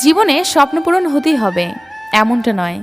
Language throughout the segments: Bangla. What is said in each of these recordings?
জীবনে স্বপ্ন পূরণ হতেই হবে, এমনটা নয়।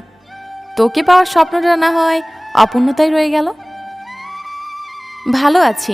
তোকে পাওয়ার স্বপ্নটা না হয় অপূর্ণতাই রয়ে গেল। ভালো আছি,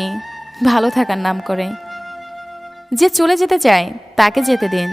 ভালো থাকার নাম করে। যে চলে যেতে চায়, তাকে যেতে দিন।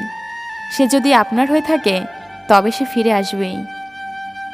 সে যদি আপনার হয়ে থাকে, তবে সে ফিরে আসবেই।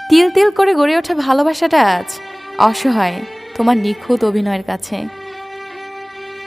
তিল তিল করে গড়ে ওঠা ভালোবাসাটা আজ অসহায়, তোমার নিখুঁত অভিনয়ের কাছে।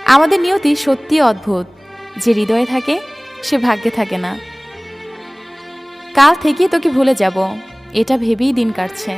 আমাদের নিয়তি সত্যি অদ্ভুত। যে হৃদয়ে থাকে, সে ভাগ্যে থাকে না। কাল থেকেই তোকে ভুলে যাব। এটা ভেবেই দিন কাটছে।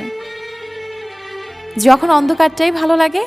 যখন অন্ধকারটাই ভালো লাগে,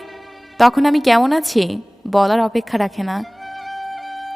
তখন আমি কেমন আছি, বলার অপেক্ষা রাখে না।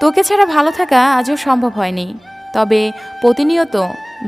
তোকে ছাড়া ভালো থাকা আজও সম্ভব হয়নি, তবে প্রতিনিয়ত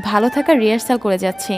ভালো থাকার রিহার্সাল করে যাচ্ছি।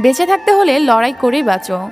বেঁচে থাকতে হলে লড়াই করেই বাঁচো,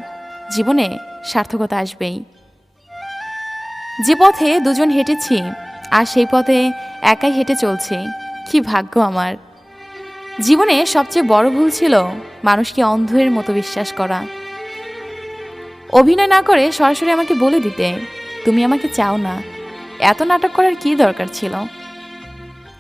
জীবনে সার্থকতা আসবেই। যে পথে দুজন হেঁটেছি, আর সেই পথে একাই হেঁটে চলছে, কি ভাগ্য আমার। জীবনে সবচেয়ে বড় ভুল ছিল মানুষকে অন্ধের মতো বিশ্বাস করা। অভিনয় না করে সরাসরি আমাকে বলে দিতে, তুমি আমাকে চাও না। এত নাটক করার কি দরকার ছিল?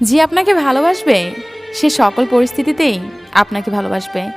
যে আপনাকে ভালোবাসবে, সে সকল পরিস্থিতিতেই আপনাকে ভালোবাসবে।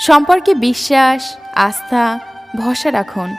সম্পর্কে বিশ্বাস, আস্থা, ভরসা রাখুন,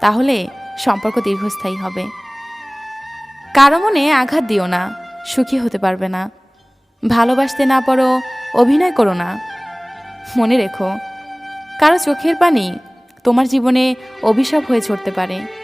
তাহলে সম্পর্ক দীর্ঘস্থায়ী হবে। কারও মনে আঘাত দিও না, সুখী হতে পারবে না। ভালোবাসতে না পারো, অভিনয় করো না। মনে রেখো, কারও চোখের পানি তোমার জীবনে অভিশাপ হয়ে ছড়তে পারে।